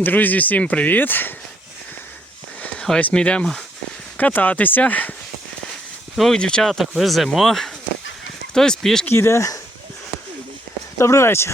Друзі, всім привіт! Ось ми йдемо кататися. Двох дівчаток веземо. Хтось пішки йде. Добрий вечір.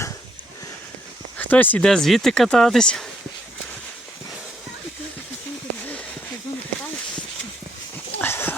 Хтось йде звідти кататись.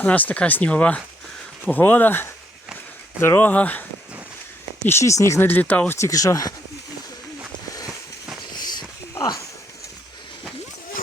У нас така снігова погода, дорога. І ще сніг надлітав тільки що.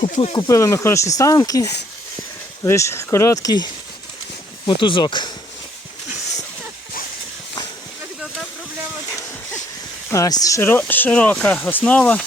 Купи- Купили ми хороші санки, лише короткий мотузок. А широ, широка основа.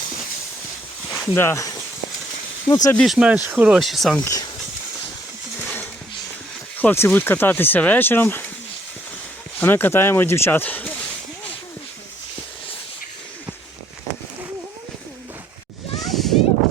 Да. Ну це більш-менш хороші санки. Хлопці будуть кататися вечором, а ми катаємо дівчат.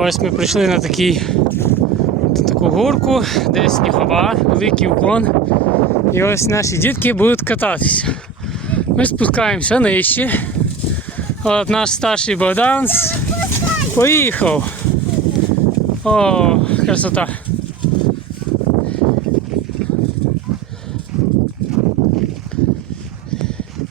Ось ми прийшли на такий, на таку горку, де снігова, великий уклон. І ось наші дітки будуть кататися. Ми спускаємося нижче. От наш старший Богдан поїхав. О, красота.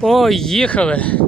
Поїхали.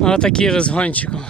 Отакий розгончиком.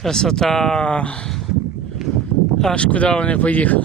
Красота. Аж куди вони поїхали.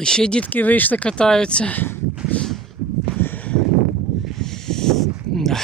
Ще дітки вийшли, катаються. Да.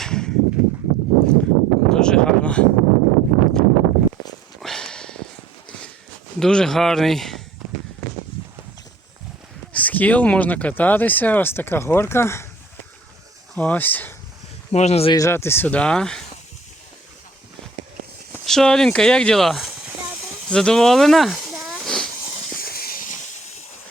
Дуже гарно. Дуже гарний схил, можна кататися, ось така горка. Ось. Можна заїжджати сюди. Що, Алінка, як діла? Задоволена?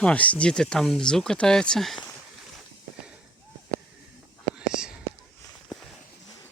Ось діти там внизу катаються. Ось.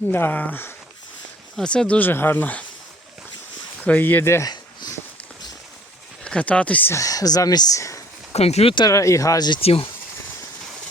Да. Оце дуже гарно. Коли є де кататися замість комп'ютера і гаджетів.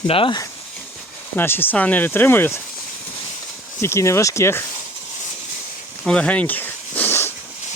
Да? Наші сани витримують. Тільки не важких, легеньких.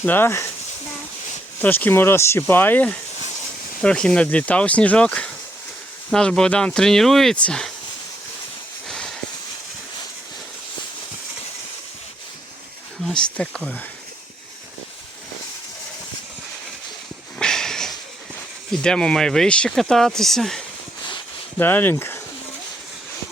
Да? Трошки мороз щипає. Трохи надлітав сніжок. Наш Богдан тренується. Ось таке. Йдемо майвище кататися. Далінька.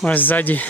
Ось ззаді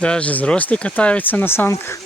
навіть зрослі катаються на санках.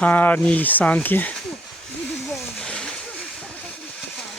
Гарні санки.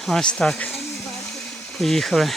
Ось так. Поїхали.